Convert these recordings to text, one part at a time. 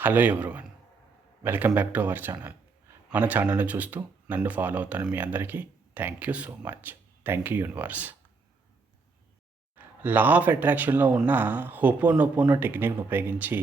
Hello everyone welcome back to our channel మన ఛానల్ని చూస్తూ నన్ను ఫాలో అవుతాను మీ అందరికీ thank you so much thank you universe law of అట్రాక్షన్లో ఉన్న హోపోనోపోనో టెక్నిక్ను ఉపయోగించి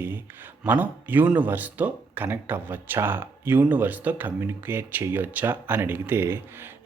మనం యూనివర్స్తో కనెక్ట్ అవ్వచ్చా? యూనివర్స్తో కమ్యూనికేట్ చేయొచ్చా? అని అడిగితే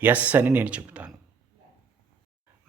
ఎస్ అని నేను చెప్తాను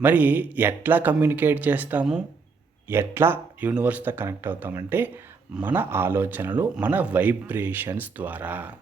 మరి ఎట్లా కమ్యూనికేట్ చేస్తాము? ఎట్లా యూనివర్స్తో కనెక్ట్ అవుతామంటే మన ఆలోచనలు మన వైబ్రేషన్స్ ద్వారా.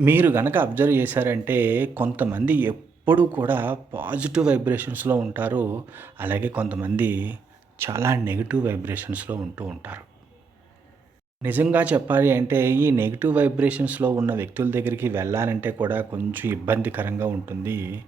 మీరు గనక అబ్జర్వ్ చేశారంటే కొంతమంది ఎప్పుడు కూడా పాజిటివ్ వైబ్రేషన్స్లో ఉంటారు. అలాగే కొంతమంది చాలా నెగిటివ్ వైబ్రేషన్స్లో ఉంటూ ఉంటారు. నిజంగా చెప్పాలి అంటే ఈ నెగిటివ్ వైబ్రేషన్స్లో ఉన్న వ్యక్తుల దగ్గరికి వెళ్ళాలంటే కూడా కొంచెం ఇబ్బందికరంగా ఉంటుంది.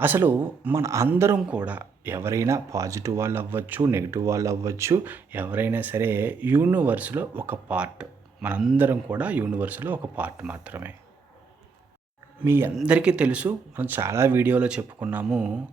అసలు మన అందరం కూడా ఎవరైనా పాజిటివ్ వాళ్ళు అవ్వచ్చు నెగిటివ్ వాళ్ళు అవ్వచ్చు ఎవరైనా సరే యూనివర్స్లో ఒక పార్ట్. మనందరం కూడా యూనివర్స్లో ఒక పార్ట్ మాత్రమే. మీ అందరికీ తెలుసు మనం చాలా వీడియోలో చెప్పుకున్నాము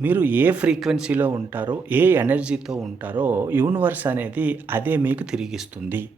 మీరు ఏ ఫ్రీక్వెన్సీలో ఉంటారో ఏ ఎనర్జీతో ఉంటారో యూనివర్స్ అనేది అదే మీకు తిరిగిస్తుంది.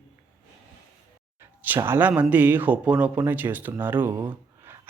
చాలామంది హోపోనోపోనే చేస్తున్నారు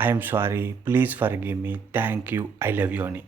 I'm sorry please forgive me thank you I love you అని.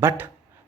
బట్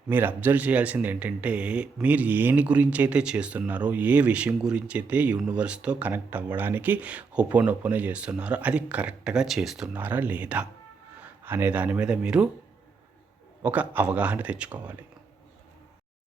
మీరు అబ్జర్వ్ చేయాల్సింది ఏంటంటే మీరు ఏని గురించి అయితే చేస్తున్నారో ఏ విషయం గురించి అయితే యూనివర్స్తో కనెక్ట్ అవ్వడానికి హొపోనొపోనే చేస్తున్నారో అది కరెక్ట్గా చేస్తున్నారా లేదా అనే దాని మీద మీరు ఒక అవగాహన తెచ్చుకోవాలి.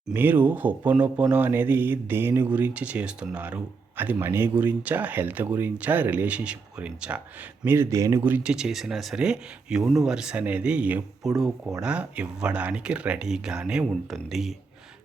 మీరు హొపోనొపోనో అనేది దేని గురించి చేస్తున్నారు? అది మనీ గురించా హెల్త్ గురించా రిలేషన్షిప్ గురించా? మీరు దేని గురించి చేసినా సరే యూనివర్స్ అనేది ఎప్పుడూ కూడా ఇవ్వడానికి రెడీగానే ఉంటుంది.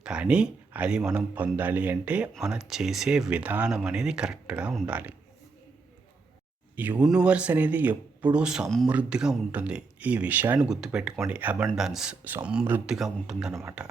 కానీ అది మనం పొందాలి అంటే మనం చేసే విధానం అనేది కరెక్ట్గా ఉండాలి. యూనివర్స్ అనేది ఎప్పుడూ సమృద్ధిగా ఉంటుంది. ఈ విషయాన్ని గుర్తుపెట్టుకోండి. అబండన్స్ సమృద్ధిగా ఉంటుందన్నమాట.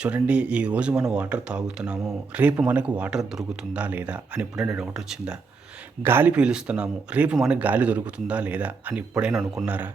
చూడండి ఈరోజు మనం వాటర్ తాగుతున్నాము రేపు మనకు వాటర్ దొరుకుతుందా లేదా అని ఎప్పుడైనా డౌట్ వచ్చిందా? గాలి పీలుస్తున్నాము రేపు మనకు గాలి దొరుకుతుందా లేదా అని ఎప్పుడైనా అనుకున్నారా?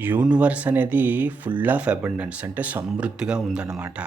యూనివర్స్ అనేది ఫుల్ ఆఫ్ అబండెన్స్ అంటే సమృద్ధిగా ఉందన్నమాట.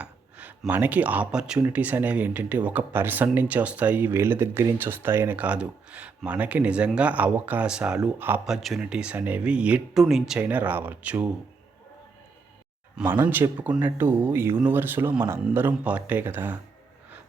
మనకి ఆపర్చునిటీస్ అనేవి ఏంటంటే ఒక పర్సన్ నుంచి వస్తాయి వీళ్ళ దగ్గర నుంచి వస్తాయి అని కాదు. మనకి నిజంగా అవకాశాలు ఆపర్చునిటీస్ అనేవి ఎటు నుంచైనా రావచ్చు. మనం చెప్పుకున్నట్టు యూనివర్స్లో మనందరం పార్టే కదా.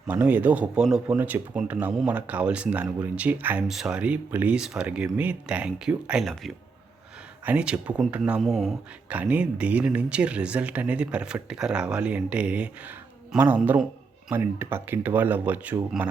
మనం ఏదో హొపోనొపోనో చెప్పుకుంటున్నాము మనకు కావాల్సిన దాని గురించి. I'm sorry please forgive me thank you I love you అని చెప్పుకుంటున్నాము. కానీ దీని నుంచి రిజల్ట్ అనేది పర్ఫెక్ట్గా రావాలి అంటే మనం అందరం మన ఇంటి పక్కింటి వాళ్ళు అవ్వచ్చు మన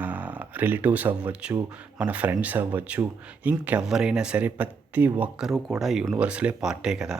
రిలేటివ్స్ అవ్వచ్చు మన ఫ్రెండ్స్ అవ్వచ్చు ఇంకెవరైనా సరే ప్రతి ఒక్కరూ కూడా యూనివర్స్లే పార్టే కదా.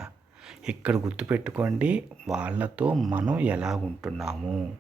ఇక్కడ గుర్తుపెట్టుకోండి వాళ్ళతో మనం ఎలా ఉంటున్నాము?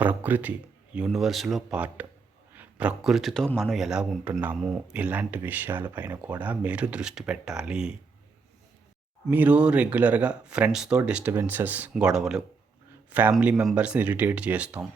ప్రకృతి యూనివర్స్లో పార్ట్. ప్రకృతితో మనం ఎలా ఉంటున్నాము? ఇలాంటి విషయాలపైన కూడా మీరు దృష్టి పెట్టాలి. మీరు రెగ్యులర్గా ఫ్రెండ్స్తో డిస్టర్బెన్సెస్ గొడవలు ఫ్యామిలీ మెంబర్స్ని ఇరిటేట్ చేస్తాం.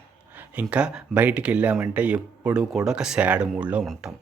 ఇంకా బయటికి వెళ్ళామంటే ఎప్పుడూ కూడా ఒక శాడ్ మూడ్లో ఉంటాం.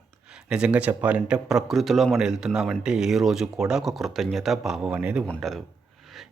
నిజంగా చెప్పాలంటే ప్రకృతిలో మనం వెళ్తున్నామంటే ఏ రోజు కూడా ఒక కృతజ్ఞత భావం అనేది ఉండదు.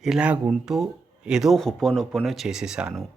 ఇలాగుంటూ ఏదో హుపోనొపోనో చేసేసాను.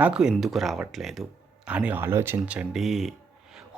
నాకు ఎందుకు రావట్లేదు? అని ఆలోచించండి.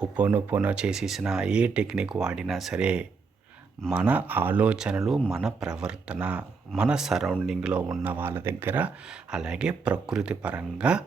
హుపోనొపోనో చేసేసిన ఏ టెక్నిక్ వాడినా సరే మన ఆలోచనలు మన ప్రవర్తన మన సరౌండింగ్లో ఉన్న వాళ్ళ దగ్గర అలాగే ప్రకృతి పరంగా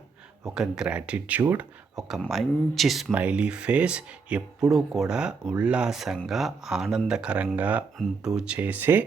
ఒక గ్రాటిట్యూడ్ ఒక మంచి స్మైలీ ఫేస్ ఎప్పుడూ కూడా ఉల్లాసంగా ఆనందకరంగా ఉంటూ చేసే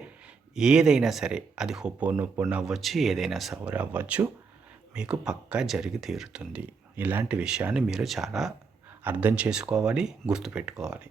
ఏదైనా సరే అది హొపోనొపోన్ అవ్వచ్చు ఏదైనా సవర్ అవ్వచ్చు మీకు పక్కా జరిగి తీరుతుంది. ఇలాంటి విషయాన్ని మీరు చాలా అర్థం చేసుకోవాలి గుర్తుపెట్టుకోవాలి.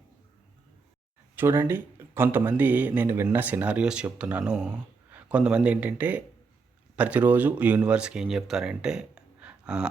చూడండి కొంతమంది నేను విన్న సినారియోస్ చెప్తున్నాను. కొంతమంది ఏంటంటే ప్రతిరోజు యూనివర్స్కి ఏం చెప్తారంటే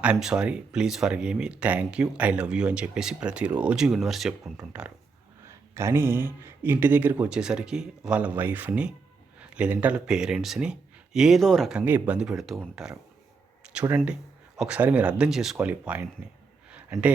I'm sorry please for give me thank you I love you అని చెప్పేసి ప్రతిరోజు యూనివర్స్ చెప్పుకుంటుంటారు. కానీ ఇంటి దగ్గరికి వచ్చేసరికి వాళ్ళ వైఫ్ని లేదంటే వాళ్ళ పేరెంట్స్ని ఏదో రకంగా ఇబ్బంది పెడుతూ ఉంటారు. చూడండి ఒకసారి మీరు అర్థం చేసుకోవాలి ఈ పాయింట్ని అంటే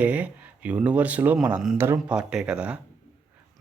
యూనివర్స్లో మనందరం పార్టే కదా.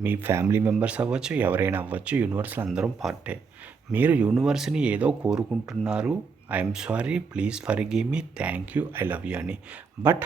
మీ ఫ్యామిలీ మెంబర్స్ అవ్వచ్చు ఎవరైనా అవ్వచ్చు యూనివర్స్లో అందరం పార్టే. మీరు యూనివర్స్ని ఏదో కోరుకుంటున్నారు I'm sorry please forgive me thank you I love you అని బట్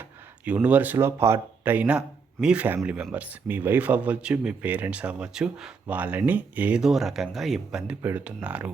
యూనివర్స్లో పార్ట్ అయిన మీ ఫ్యామిలీ మెంబర్స్ మీ వైఫ్ అవ్వచ్చు మీ పేరెంట్స్ అవ్వచ్చు వాళ్ళని ఏదో రకంగా ఇబ్బంది పెడుతున్నారు.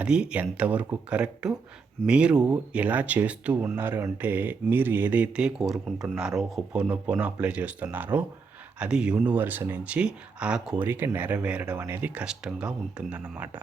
అది ఎంతవరకు కరెక్టు మీరు ఇలా చేస్తూ ఉన్నారు అంటే మీరు ఏదైతే కోరుకుంటున్నారో హొపోనొపోనో అప్లై చేస్తున్నారో అది యూనివర్స్ నుంచి ఆ కోరిక నెరవేరడం అనేది కష్టంగా ఉంటుందన్నమాట.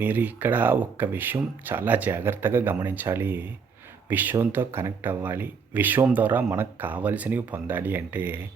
మీరు ఇక్కడ ఒక్క విషయం చాలా జాగ్రత్తగా గమనించాలి. విశ్వంతో కనెక్ట్ అవ్వాలి. విశ్వం ద్వారా మనకు కావాల్సినవి పొందాలి అంటే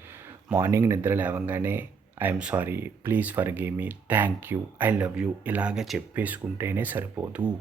మార్నింగ్ నిద్ర లేవగానే I'm sorry please for me thank you I love you ఇలాగ చెప్పేసుకుంటేనే సరిపోదు.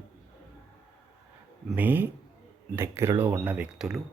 మీ దగ్గరలో ఉన్న వ్యక్తులు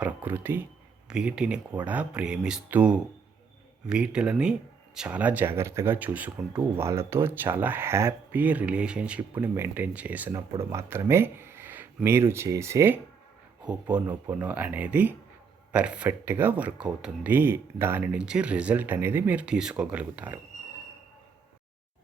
ప్రకృతి వీటిని కూడా ప్రేమిస్తూ వీటిని చాలా జాగ్రత్తగా చూసుకుంటూ వాళ్ళతో చాలా హ్యాపీ రిలేషన్షిప్ని మెయింటైన్ చేసినప్పుడు మాత్రమే మీరు చేసే హోపోనోపోనో అనేది పర్ఫెక్ట్గా వర్క్ అవుతుంది. దాని నుంచి రిజల్ట్ అనేది మీరు తీసుకోగలుగుతారు.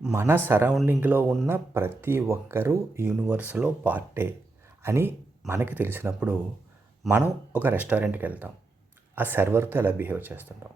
మన సరౌండింగ్లో ఉన్న ప్రతి ఒక్కరూ యూనివర్స్లో పార్టే అని మనకి తెలిసినప్పుడు మనం ఒక రెస్టారెంట్కి వెళ్తాం. ఆ సర్వర్తో ఎలా బిహేవ్ చేస్తుంటాం?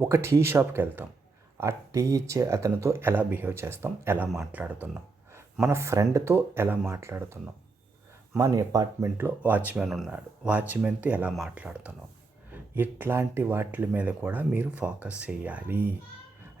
ఒక టీ షాప్కి వెళ్తాం. ఆ టీ ఇచ్చే అతనితో ఎలా బిహేవ్ చేస్తాం ఎలా మాట్లాడుతున్నాం మన ఫ్రెండ్తో ఎలా మాట్లాడుతున్నాం. మన అపార్ట్మెంట్లో వాచ్మెన్ ఉన్నాడు వాచ్మెన్తో ఎలా మాట్లాడుతున్నాం. ఇట్లాంటి వాటి మీద కూడా మీరు ఫోకస్ చేయాలి.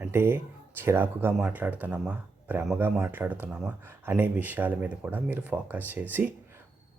అంటే చిరాకుగా మాట్లాడుతున్నామా ప్రేమగా మాట్లాడుతున్నామా అనే విషయాల మీద కూడా మీరు ఫోకస్ చేసి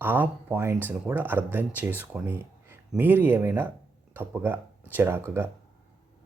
ఆ పాయింట్స్ని కూడా అర్థం చేసుకొని మీరు ఏమైనా తప్పుగా చిరాకుగా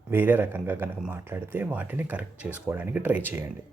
వేరే రకంగా కనుక మాట్లాడితే వాటిని కరెక్ట్ చేసుకోవడానికి ట్రై చేయండి.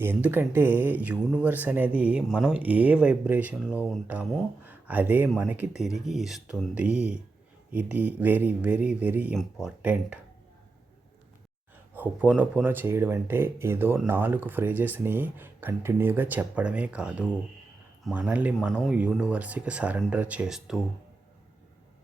ఎందుకంటే యూనివర్స్ అనేది మనం ఏ వైబ్రేషన్లో ఉంటామో అదే మనకి తిరిగి ఇస్తుంది. ఇది very very very important. Ho'oponopono చేయడం అంటే ఏదో నాలుగు ఫ్రేజెస్ని కంటిన్యూగా చెప్పడమే కాదు. మనల్ని మనం యూనివర్స్కి సరెండర్ చేస్తూ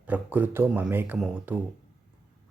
ప్రకృతితో మమేకమవుతూ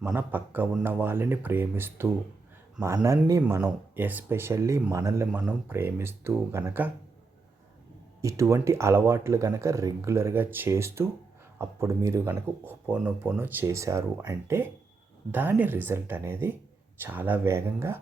మన పక్క ఉన్న వాళ్ళని ప్రేమిస్తూ మనల్ని మనం ఎస్పెషల్లీ మనల్ని మనం ప్రేమిస్తూ గనక ఇటువంటి అలవాట్లు గనక రెగ్యులర్గా చేస్తూ అప్పుడు మీరు కనుక ఒపోనొపోనో చేశారు అంటే దాని రిజల్ట్ అనేది చాలా వేగంగా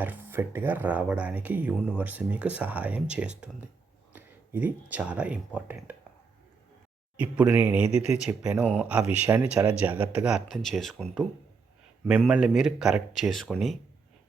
పర్ఫెక్ట్గా రావడానికి యూనివర్స్ మీకు సహాయం చేస్తుంది. ఇది చాలా ఇంపార్టెంట్. ఇప్పుడు నేను ఏదైతే చెప్పానో ఆ విషయాన్ని చాలా జాగ్రత్తగా అర్థం చేసుకుంటూ మిమ్మల్ని మీరు కరెక్ట్ చేసుకొని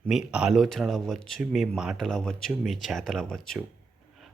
మీ ఆలోచనలు అవ్వచ్చు మీ మాటలు అవ్వచ్చు మీ చేతలు అవ్వచ్చు.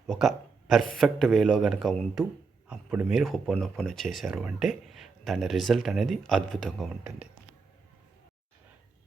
ఒక పర్ఫెక్ట్ వేలో కనుక ఉంటూ అప్పుడు మీరు హుపోనొపోనో చేశారు అంటే దాని రిజల్ట్ అనేది అద్భుతంగా ఉంటుంది.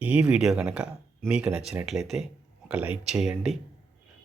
ఈ వీడియో కనుక మీకు నచ్చినట్లయితే ఒక లైక్ చేయండి.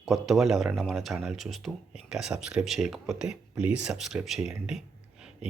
కొత్త వాళ్ళు ఎవరైనా మన ఛానల్ చూస్తూ ఇంకా సబ్స్క్రైబ్ చేయకపోతే ప్లీజ్ సబ్స్క్రైబ్ చేయండి.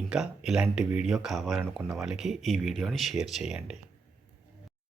ఇంకా ఇలాంటి వీడియో కావాలనుకున్న వాళ్ళకి ఈ వీడియోని షేర్ చేయండి.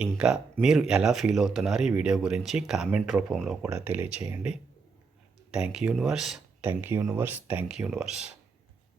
ఇంకా మీరు ఎలా ఫీల్ అవుతున్నారు ఈ వీడియో గురించి కామెంట్ రూపంలో కూడా తెలియచేయండి. Thank you universe thank you universe thank you universe